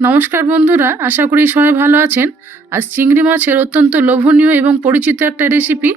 নমস্কার বন্ধুরা, আশা করি সবাই ভালো আছেন। আজ চিংড়ি মাছের অত্যন্ত লোভনীয় এবং পরিচিত একটা রেসিপি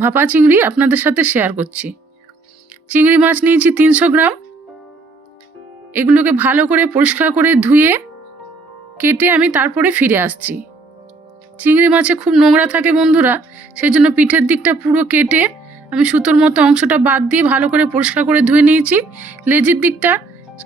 ভাপা চিংড়ি আপনাদের সাথে শেয়ার করছি। চিংড়ি মাছ নিয়েছি তিনশো গ্রাম। এগুলোকে ভালো করে পরিষ্কার করে ধুয়ে, কেটে আমি তারপরে ফিরে আসছি। চিংড়ি মাছে খুব নোংরা থাকে বন্ধুরা সেই জন্য পিঠের দিকটা পুরো কেটে আমি সুতোর মতো অংশটা বাদ দিয়ে ভালো করে পরিষ্কার করে ধুয়ে নিয়েছি। লেজের দিকটা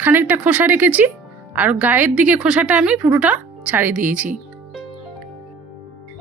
খানিকটা খোসা রেখেছি। আর গায়ের দিকে খোসাটা আমি পুরোটা ছাড়িয়ে দিয়েছি।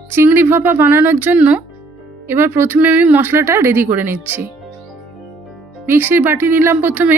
চিংড়ি ভাপা বানানোর জন্য এবার প্রথমে আমি মশলাটা রেডি করে নিচ্ছি। মিক্সির বাটি নিলাম প্রথমে।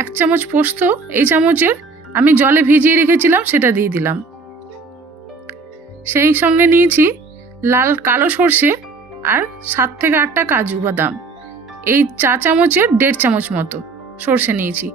এক চামচ পোস্ত, এই চামচের আমি জলে ভিজিয়ে রেখেছিলাম, সেটা দিয়ে দিলাম। সেই সঙ্গে নিয়েছি লাল কালো সর্ষে আর সাত থেকে আটটা কাজু বাদাম। এই চা চামচের দেড় চামচ মতো সর্ষে নিয়েছি।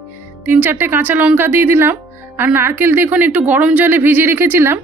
তিন চারটে কাঁচা লঙ্কা দিয়ে দিলাম। আর নারকেল দেখুন, একটু গরম জলে ভিজিয়ে রেখেছিলাম।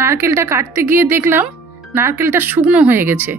নারকেলটা কাটতে গিয়ে দেখলাম নারকেলটা শুকনো হয়ে গেছে।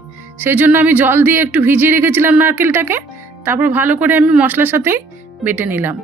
সেই জন্য আমি জল দিয়ে একটু ভিজিয়ে রেখেছিলাম নারকেলটাকে। তারপর ভালো করে আমি মশলার সাথে বেটে নিলাম।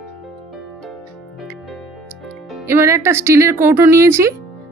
এবারে একটা স্টিলের কৌটো নিয়েছি।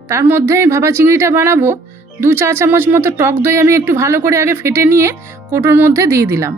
তার মধ্যে আমি ভাপা চিংড়িটা বানাবো। দু চা চামচ মতো টক দই আমি একটু ভালো করে আগে ফেটে নিয়ে কৌটোর মধ্যে দিয়ে দিলাম।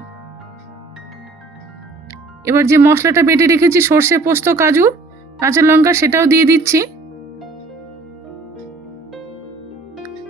এবার যে মশলাটা বেটে রেখেছি, সর্ষে পোস্ত, কাজু। কাঁচা লঙ্কা সেটাও দিয়ে দিচ্ছি।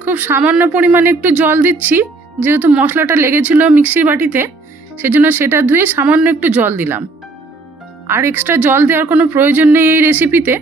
খুব সামান্য পরিমাণে একটু জল দিচ্ছি, যেহেতু মশলাটা লেগেছিল মিক্সির বাটিতে, সেজন্য সেটা ধুয়ে সামান্য একটু জল দিলাম। আর এক্সট্রা জল দেওয়ার কোনো প্রয়োজন নেই এই রেসিপিতে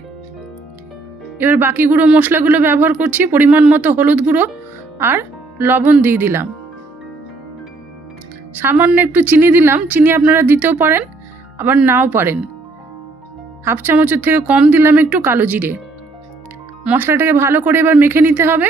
এবার বাকি গুঁড়ো মশলাগুলো ব্যবহার করছি, পরিমাণ মতো হলুদ গুঁড়ো আর লবণ দিয়ে দিলাম। সামান্য একটু চিনি দিলাম, চিনি আপনারা দিতেও পারেন, আবার নাও পারেন। হাফ চামচের থেকে কম দিলাম একটু কালো জিরে। মশলাটাকে ভালো করে এবার মেখে নিতে হবে।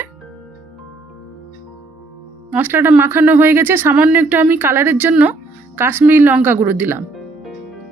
মশলাটা মাখানো হয়ে গেছে। সামান্য একটু আমি কালারের জন্য কাশ্মীরি লঙ্কা গুঁড়ো দিলাম।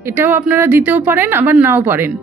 এটাও আপনারা দিতেও পারেন, আবার নাও পারেন।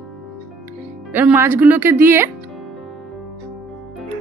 এবার মাছগুলোকে দিয়ে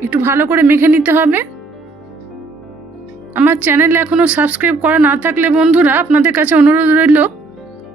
একটু ভালো করে মেখে নিতে হবে। আমার চ্যানেল এখনও সাবস্ক্রাইব করা না থাকলে বন্ধুরা, আপনাদের কাছে অনুরোধ রইল,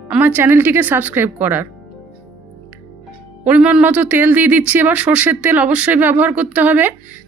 আমার চ্যানেলটিকে সাবস্ক্রাইব করার। পরিমাণ মতো তেল দিয়ে দিচ্ছি। এবার সর্ষের তেল অবশ্যই ব্যবহার করতে হবে।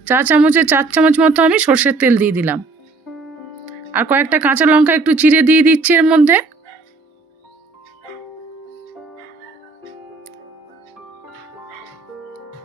চা চামচে, চার চামচ মতো আমি সর্ষের তেল দিয়ে দিলাম। আর কয়েকটা কাঁচা লঙ্কা একটু চিড়ে দিয়ে দিচ্ছি এর মধ্যে।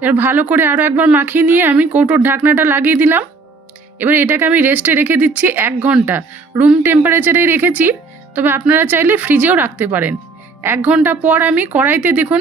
এবার ভালো করে আরও একবার মাখিয়ে নিয়ে আমি কৌটোর ঢাকনাটা লাগিয়ে দিলাম। এবার এটাকে আমি রেস্টে রেখে দিচ্ছি এক ঘণ্টা। রুম টেম্পারেচারেই রেখেছি। তবে আপনারা চাইলে ফ্রিজেও রাখতে পারেন। এক ঘণ্টা পর আমি কড়াইতে দেখুন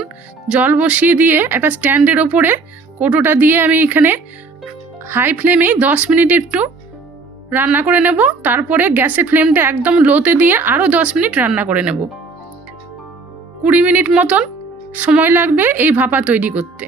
জল বসিয়ে দিয়ে একটা স্ট্যান্ডের ওপরে কৌটোটা দিয়ে আমি এখানে হাই ফ্লেমে দশ মিনিট একটু রান্না করে নেব। তারপরে গ্যাসের ফ্লেমটা একদম লোতে দিয়ে আরও দশ মিনিট রান্না করে নেব। কুড়ি মিনিট মতন সময় লাগবে এই ভাপা তৈরি করতে।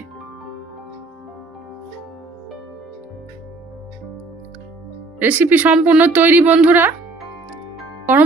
রেসিপি সম্পূর্ণ তৈরি বন্ধুরা।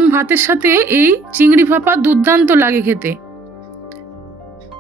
ভাতের সাথে এই চিংড়ি ভাপা দুর্দান্ত লাগে খেতে।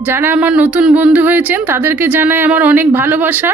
যারা আমার নতুন বন্ধু হয়েছেন, তাদেরকে জানাই আমার অনেক ভালোবাসা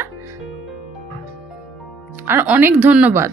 আর অনেক ধন্যবাদ।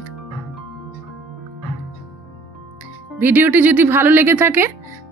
ভিডিওটি যদি ভালো লেগে থাকে,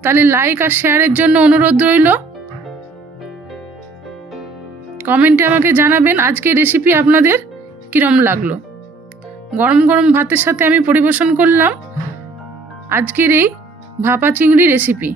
তাহলে লাইক আর শেয়ারের জন্য অনুরোধ রইল। কমেন্টে আমাকে জানাবেন আজকে রেসিপি আপনাদের কীরম লাগল। গরম গরম ভাতের সাথে আমি পরিবেশন করলাম। আজকের এই ভাপা চিংড়ি রেসিপি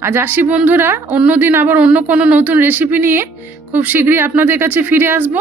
আজ আসি বন্ধুরা, অন্যদিন আবার অন্য কোনো নতুন রেসিপি নিয়ে। খুব শীঘ্রই আপনাদের কাছে ফিরে আসব।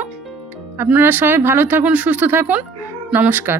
আপনারা সবাই ভালো থাকুন, সুস্থ থাকুন। নমস্কার।